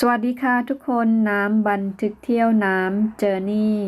สวัสดีค่ะทุกคนน้ำบันทึกเที่ยวน้ำเจอร์นี่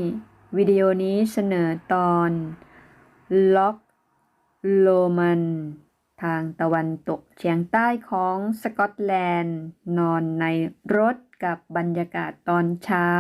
วิดีโอนี้เสนอตอนล็อกโลมัน ทางตะวันตกเฉียงใต้ของสกอตแลนด์ นอนในรถกับบรรยากาศตอนเช้า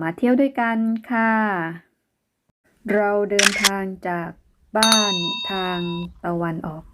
มาเที่ยวด้วยกันค่ะ เราเดินทางจากบ้านทางตะวันออก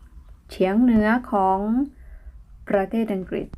เฉียงเหนือของประเทศอังกฤษ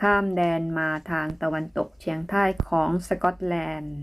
ข้ามแดนมาทางตะวันตกเฉียงใต้ของสกอตแลนด์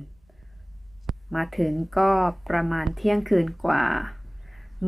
มาถึงก็ประมาณเที่ยงคืนกว่า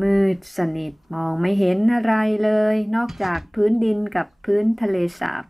มืดสนิทมองไม่เห็นอะไรเลย นอกจากพื้นดินกับพื้นทะเลสาบ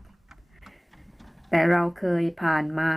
แต่เราเคยผ่านมา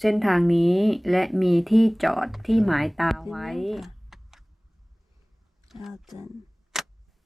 เส้นทางนี้และมีที่จอดที่หมายตาไว้ Elton.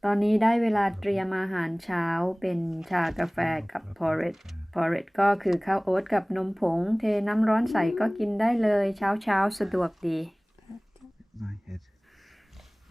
ตอนนี้ได้เวลาเตรียมอาหารเช้าเป็นชากาแฟกับ porridge porridge ก็คือข้าวโอ๊ตกับนมผง เทน้ำร้อนใส่ก็กินได้เลยเช้าเช้าสะดวกดี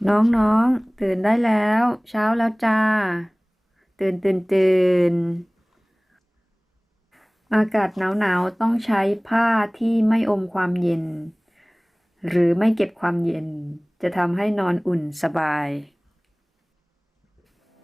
น้องๆ ตื่นได้แล้ว เช้าแล้วจ้า ตื่นตื่นตื่นอากาศหนาวๆ ต้องใช้ผ้าที่ไม่อมความเย็น หรือไม่เก็บความเย็น จะทำให้นอนอุ่นสบาย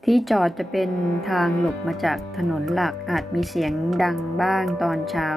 ที่จอดจะเป็นทางหลบมาจากถนนหลักอาจมีเสียงดังบ้างตอนเช้า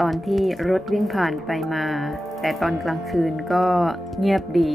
ตอนที่รถวิ่งผ่านไปมา แต่ตอนกลางคืนก็เงียบดี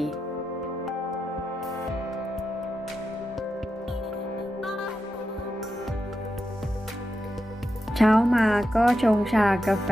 เช้ามาก็ชงชากาแฟ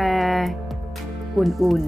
อุ่น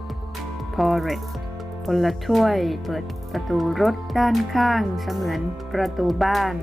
ๆ พอเรต คนละถ้วยเปิดประตูรถด้านข้างเสมือนประตูบ้าน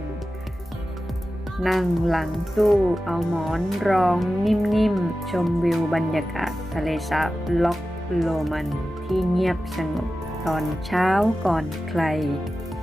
นั่งหลังตู้เอาหมอนรองนิ่มๆ ชมวิวบรรยากาศทะเลสาบล็อกโลมันที่เงียบสงบตอนเช้าก่อนใคร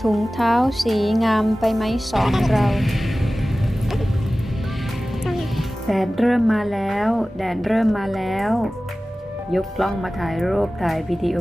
ถุงเท้าสีงามไปไหมสองเราแดดเริ่มมาแล้ว แดดเริ่มมาแล้ว ยกกล้องมาถ่ายรูปถ่ายวิดีโอ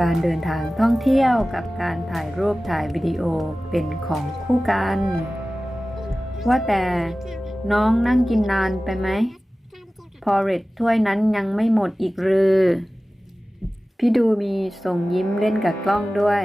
การเดินทางท่องเที่ยวกับการถ่ายรูปถ่ายวิดีโอเป็นของคู่กัน ว่าแต่น้องนั่งกินนานไปไหม พอเรตถ้วยนั้นยังไม่หมดอีกหรือพี่ดูมีส่งยิ้มเล่นกับกล้องด้วย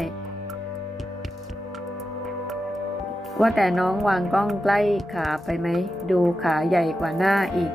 ว่าแต่น้องวางกล้องใกล้ขาไปไหม ดูขาใหญ่กว่าหน้าอีก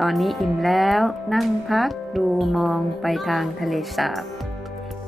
ตอนนี้อิ่มแล้วนั่งพักดูมองไปทางทะเลสาบ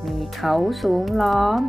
มีเขาสูงล้อม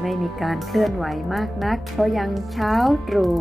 ไม่มีการเคลื่อนไหวมากนัก เพราะยังเช้าตรู่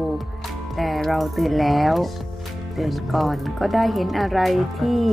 แต่เราตื่นแล้วตื่นก่อนก็ได้เห็นอะไรที่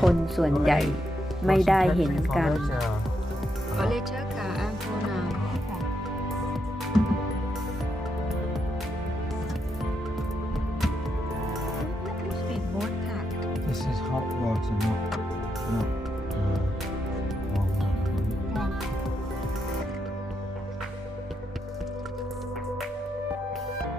คนส่วนใหญ่ไม่ได้เห็นกัน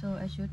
so I should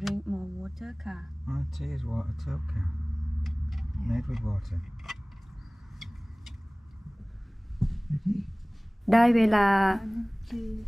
drink more water ค่ะ Oh, tea is water too, Kat. Made with water. ได้เวลา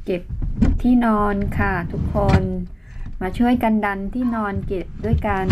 เก็บที่นอนค่ะทุกคนมาช่วยกันดันที่นอนเก็บด้วยกัน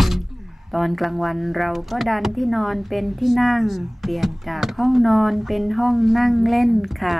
ตอนกลางวันเราก็ดันที่นอนเป็นที่นั่ง เปลี่ยนจากห้องนอนเป็นห้องนั่งเล่นค่ะ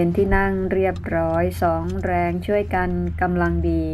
เป็นที่นั่งเรียบร้อยสองแรงช่วยกันกำลังดี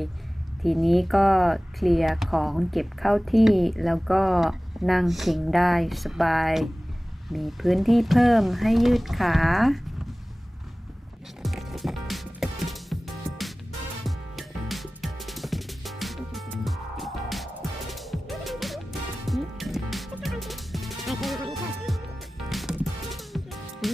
ทีนี้ก็เคลียร์ของเก็บเข้าที่แล้วก็นั่งพิงได้สบาย มีพื้นที่เพิ่มให้ยืดขา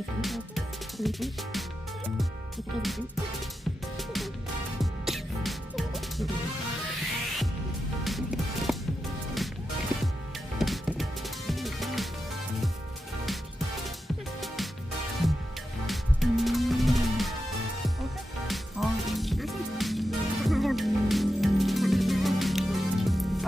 พ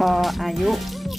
ออายุ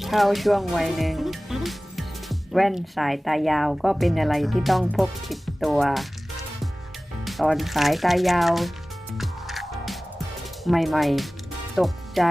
เข้าช่วงวัยหนึ่ง แว่นสายตายาวก็เป็นอะไรที่ต้องพกติดตัว ตอนสายตายาว ใหม่ๆ ตกใจ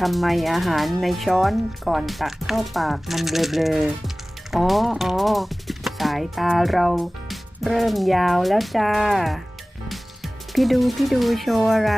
ทำไมอาหารในช้อนก่อนตักเข้าปากมันเบลอๆอ๋ออ๋อสายตาเราเริ่มยาวแล้วจ้า พี่ดูพี่ดูโชว์อะไร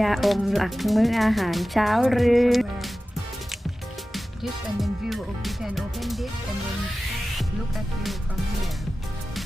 ยาอมหลักมื้ออาหารเช้าหรือ This and then view. You can open this and then look at view from here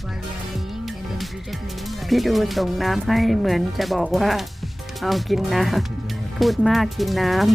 while we are laying and then you just laying like พี่ดู this. ส่งน้ำให้เหมือนจะบอกว่า เอากินน้ำพูดมากกินน้ำ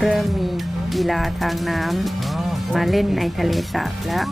เริ่มมีกีฬาทางน้ำมาเล่นในทะเลสาบแล้ว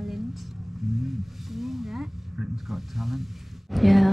talent Mm. doing that. Britain's got talent. yeah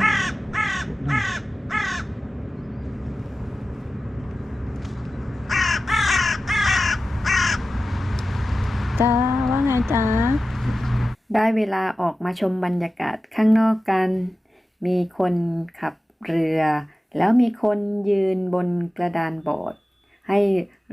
Nice. จ้าว่าไงจ้าได้เวลาออกมาชมบรรยากาศข้างนอกกัน มีคนขับเรือ แล้วมีคนยืนบนกระดานบอร์ด ให้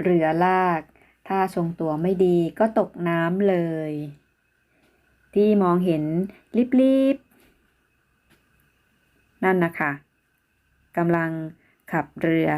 เรือลาก ถ้าทรงตัวไม่ดีก็ตกน้ำเลย ที่มองเห็นลิบๆ นั่นนะคะกำลังขับเรือ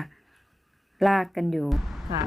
ลากกันอยู่ค่ะ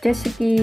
เจสกี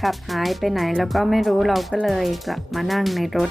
ขับหายไปไหนแล้วก็ไม่รู้เราก็เลยกลับมานั่งในรถ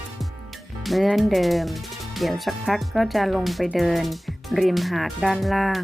เหมือนเดิม เดี๋ยวสักพักก็จะลงไปเดิน ริมหาดด้านล่าง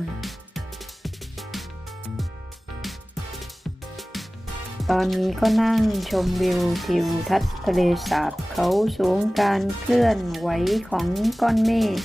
ตอนนี้ก็นั่งชมวิวทิวทัศน์ทะเลสาบเขาสูงการเคลื่อนไหวของก้อนเมฆ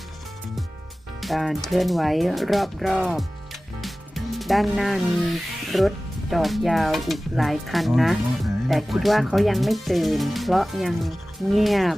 การเคลื่อนไหวรอบๆ ด้านหน้ามีรถจอดยาวอีกหลายคันนะ แต่คิดว่าเขายังไม่ตื่น เพราะยังเงียบ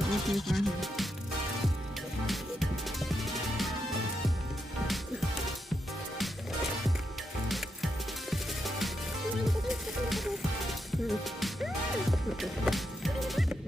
Feel free,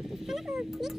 you can have it, Tom.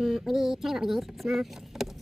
Uh, we need, tell you what we need. Small,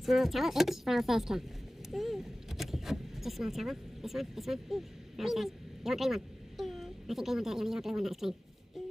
small towel each for our face care small towel. This one, this one. Mm. Brown one. You want green one? Yeah. I think green one. dirty you want blue one that is clean. Mm.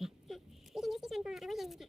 Mm-hmm. Yeah. You can use this one for a washing cat.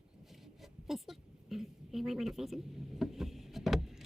This? Yeah. Uh, why, why not this one? Um,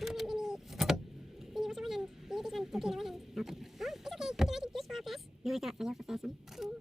when you, when you wash your this one to clean your hand. Okay. Oh, it's okay. Would you like it just for face? No, I thought for you for face one. Mm. Mm-hmm.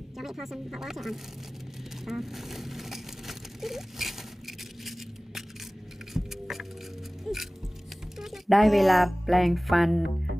Do you want me to pour some hot water on? Uh, mm -hmm. ได้เวลาแปลงฟัน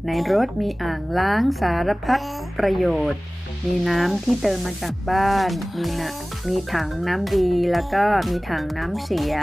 ในรถมีอ่างล้างสารพัดประโยชน์ มีน้ำที่เติมมาจากบ้าน มีนะมีถังน้ำดี แล้วก็มีถังน้ำเสีย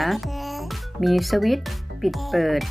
มีสวิตช์ปิดเปิด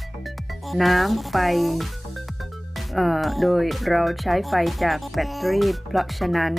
น้ำไฟเอ่อโดยเราใช้ไฟจากแบตเตอรี่ เพราะฉะนั้น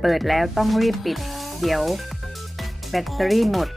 เปิดแล้วต้องรีบปิด เดี๋ยว แบตเตอรี่หมด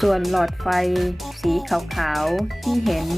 ส่วนหลอดไฟ สีขาวๆ ที่เห็น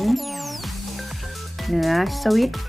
เหนือสวิตช์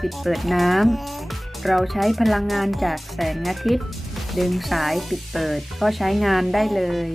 ปิดเปิดน้ำ เราใช้พลังงานจากแสงอาทิตย์ ดึงสายปิดเปิดก็ใช้งานได้เลย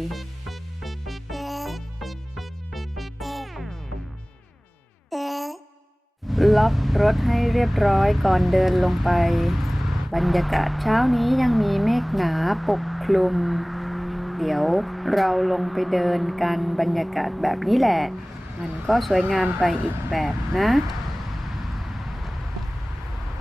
ล็อกรถให้เรียบร้อยก่อนเดินลงไป บรรยากาศเช้านี้ยังมีเมฆหนาปกคลุม เดี๋ยวเราลงไปเดินกันบรรยากาศแบบนี้แหละ มันก็สวยงามไปอีกแบบนะ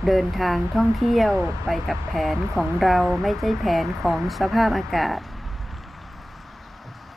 เดินทางท่องเที่ยวไปกับแผนของเราไม่ใช่แผนของสภาพอากาศ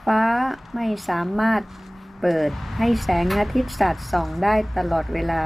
ฟ้าไม่สามารถเปิดให้แสงอาทิตย์สาดส่องได้ตลอดเวลา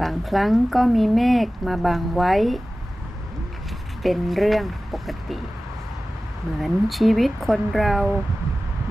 บางครั้งก็มีเมฆมาบังไว้ เป็นเรื่องปกติ เหมือนชีวิตคนเรา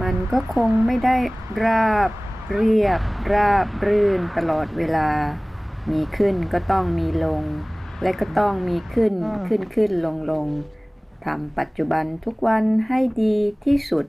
มันก็คงไม่ได้ราบเรียบราบรื่นตลอดเวลา มีขึ้นก็ต้องมีลง และก็ต้องมีขึ้นขึ้นขึ้นลงลงทำปัจจุบันทุกวันให้ดีที่สุด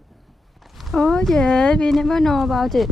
Oh yeah, we never know about it.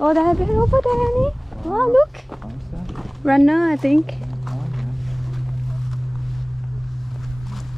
Oh, they have it over there, Annie. Wow, look. What's that? Runner, I think. Oh, yeah.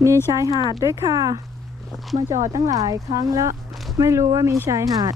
มีชายหาดด้วยค่ะ มาจอดตั้งหลายครั้งแล้ว ไม่รู้ว่ามีชายหาด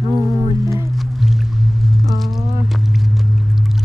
โน่นนะอ๋อ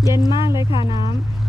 เย็นมากเลยค่ะน้ำ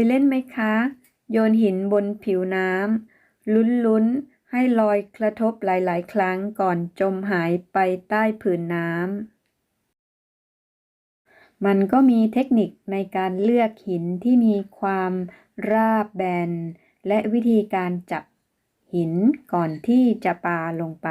ยเล่นไหมคะ โยนหินบนผิวน้ำลุ้นลุ้นๆ ให้ลอยกระทบหลายๆ ครั้งก่อนจมหายไปใต้ผืนน้ำมันก็มีเทคนิคในการเลือกหินที่มีความราบแบน และวิธีการจับหินก่อนที่จะปาลงไป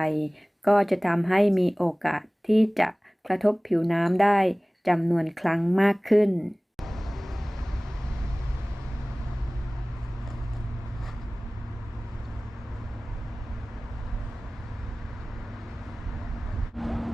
ก็จะทำให้มีโอกาสที่จะกระทบผิวน้ำได้จำนวนครั้งมากขึ้น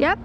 Yep.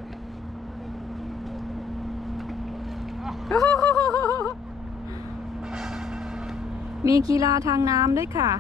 มีกีฬาทางน้ำด้วยค่ะ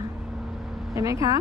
เห็นไหมคะ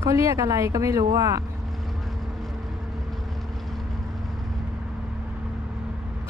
เขาเรียกอะไรก็ไม่รู้อะ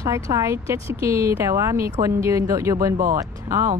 คล้ายๆเจ็ตสกี แต่ว่ามีคนยืนอยู่บนบอร์ดอ้าว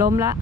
ล้มละ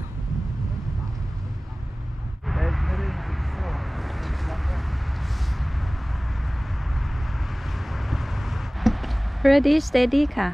ready steady ค่ะ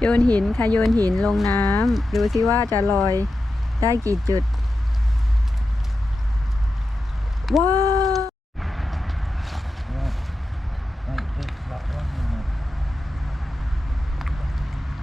โยนหินค่ะ โยนหินลงน้ำดูสิว่าจะลอยได้กี่จุด ว้าว Right. Like this black one, isn't it?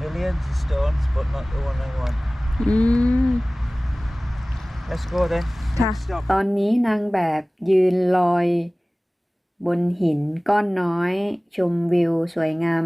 Millions of stones, but not the one I want. อืม Let's go then. ค่ะ Stop. ตอนนี้นางแบบยืนลอย บนหินก้อนน้อย ชมวิวสวยงาม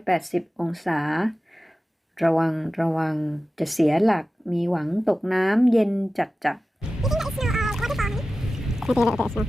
180 องศา ระวังระวังจะเสียหลักมีหวังตกน้ำเย็นจัดจัด You think that it's not a waterfall, honey? Maybe a little bit of snow.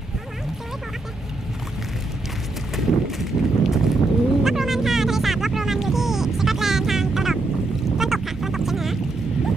ล็อกโรมันค่ะทะเลสาบล็อกโรมันอยู่ที่สกอตแลนด์ทางตะวันออกตะวันตกค่ะตะวันตกเฉียงเหนือ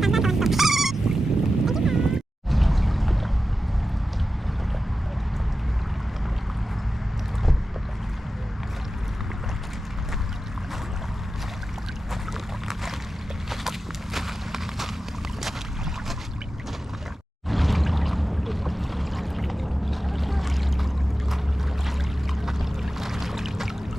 ทางด้านตะวันตก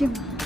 Thank you ค่ะ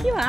ขี้หมา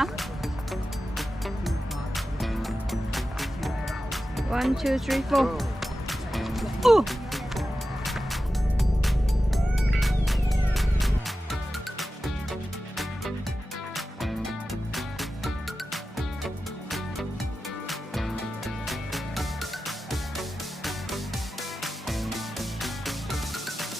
one two three four อู้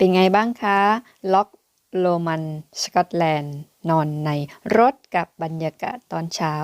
เป็นไงบ้างคะ ล็อกโลมันสกอตแลนด์นอนในรถกับบรรยากาศตอนเช้า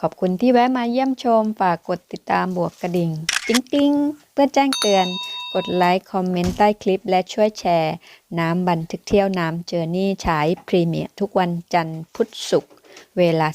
ขอบคุณที่แวะมาเยี่ยมชม ฝากกดติดตามบวกกระดิ่ง ติ๊งติ๊งเพื่อแจ้งเตือน กดไลค์ คอมเมนต์ใต้คลิป และช่วยแชร์ น้ำบันทึกเที่ยวน้ำเจอร์นี่ฉายพรีเมียร์ทุกวันจันทร์พุธศุกร์เวลา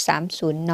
17.30 น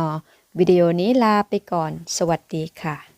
วิดีโอนี้ลาไปก่อน สวัสดีค่ะ